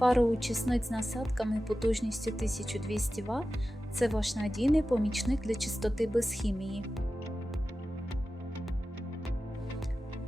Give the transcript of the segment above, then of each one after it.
Пароочисник з насадками потужністю 1200 Вт це ваш надійний помічник для чистоти без хімії.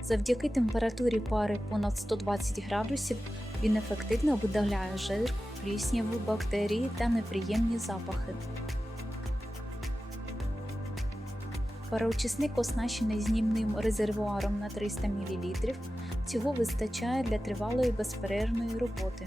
Завдяки температурі пари понад 120 градусів він ефективно видаляє жир, плісняву, бактерії та неприємні запахи. Пароочисник оснащений знімним резервуаром на 300 мл. Цього вистачає для тривалої безперервної роботи.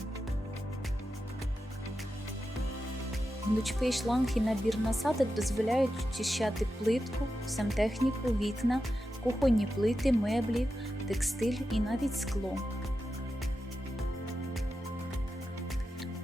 Гнучкий шланг і набір насадок дозволяють очищати плитку, сантехніку, вікна, кухонні плити, меблі, текстиль і навіть скло.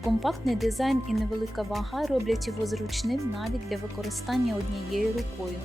Компактний дизайн і невелика вага роблять його зручним навіть для використання однією рукою.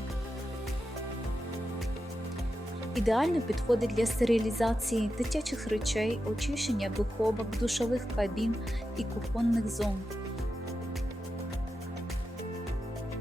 Ідеально підходить для стерилізації дитячих речей, очищення духовок, душових кабін і кухонних зон.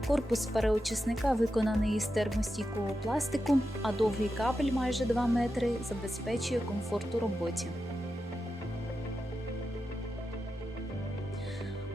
Корпус переочисника виконаний із термостійкого пластику, а довгий кабель майже 2 метри забезпечує комфорт у роботі.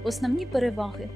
Основні переваги.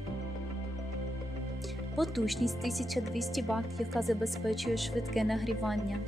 Потужність 1200 Вт, яка забезпечує швидке нагрівання.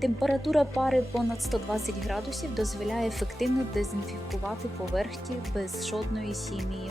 Температура пари понад 120 градусів дозволяє ефективно дезінфікувати поверхні без жодної хімії.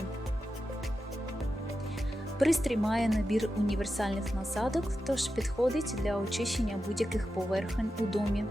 Пристрій має набір універсальних насадок, тож підходить для очищення будь-яких поверхень у домі.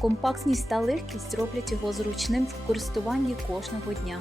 Компактність та легкість роблять його зручним в користуванні кожного дня.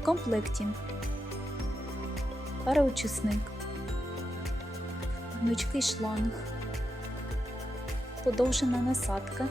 В комплекті пароочисник, гнучкий шланг, подовжена насадка,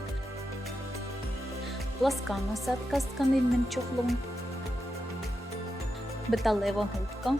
пласка насадка з тканинним чохлом, металева губка,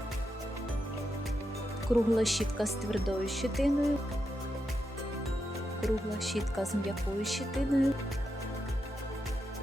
кругла щітка з твердою щитиною, кругла щітка з м'якою щитиною,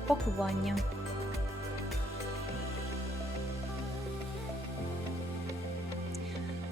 пакування.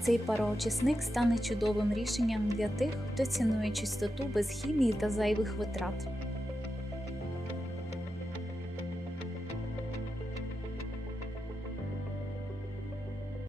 Цей пароочисник стане чудовим рішенням для тих, хто цінує чистоту без хімії та зайвих витрат.